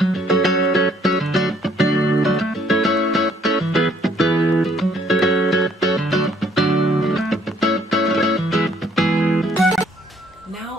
Now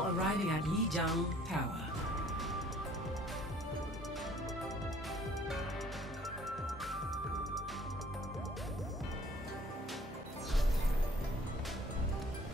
arriving at Lijiang Tower.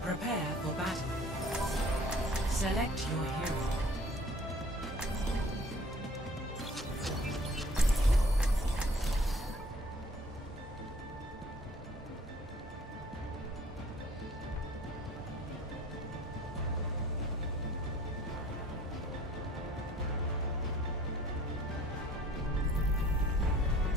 Prepare for battle. Select your hero.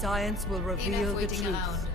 Science will reveal the truth. around.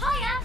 Hiya!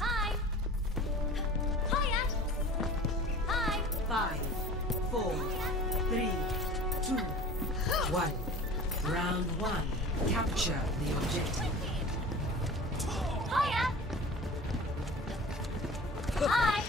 Hi! Hiya! Hi! Five, four, three, two, one. Round one. Capture the objective. Hiya! Hi!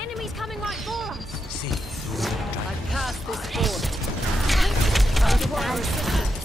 Enemies coming right for us! See. I cast this forth. I require assistance.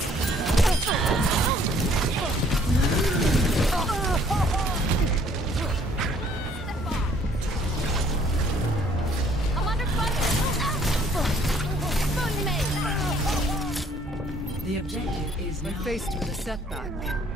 Setback,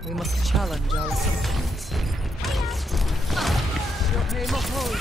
we must challenge our assumptions. Name uphold?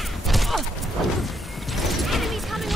Enemies coming!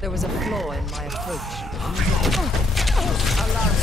There was a flaw in my approach. Allow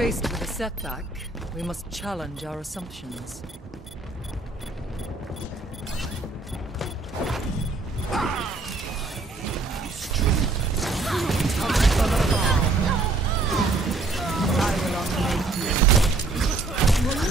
faced with a setback, we must challenge our assumptions. I will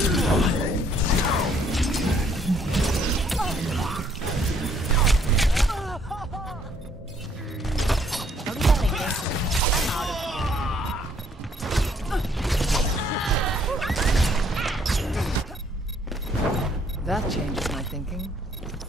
unmake you.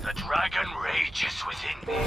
The dragon rages within me.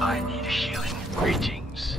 I need healing. Greetings.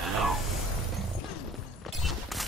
Hello.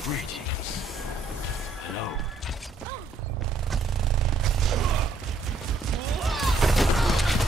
Greetings. Hello.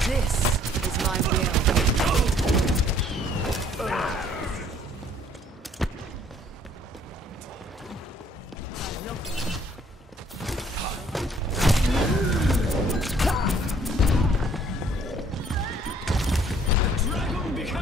This is my will.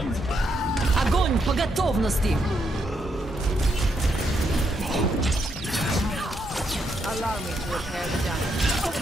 Огонь по готовности! Allow me to repair the damage. I've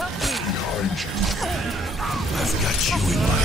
got you in my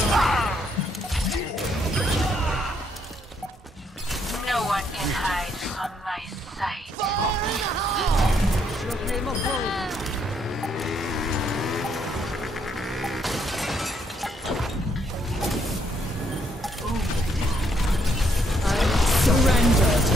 No one can hide from my sight. Proclaim a hold.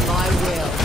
my will.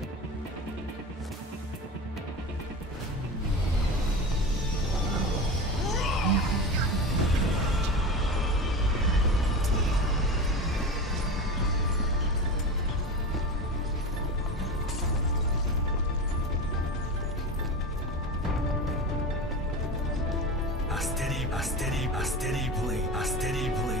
A steady, a steady, blade, a steady blade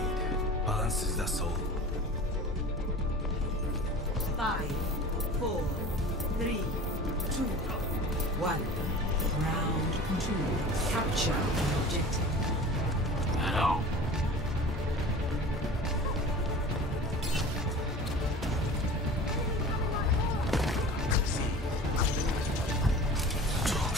balances the soul. Five, four, three, two, one. Round two. Capture the objective.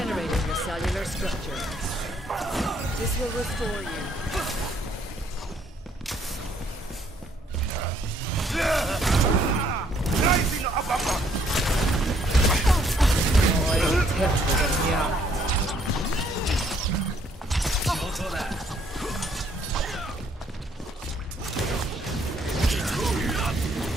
Regenerating the cellular structure. This will restore you.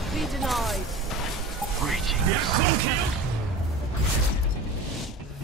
I will not be denied. Greetings.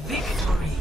Victory.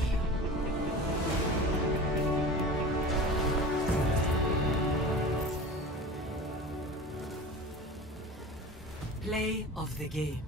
Play of the game.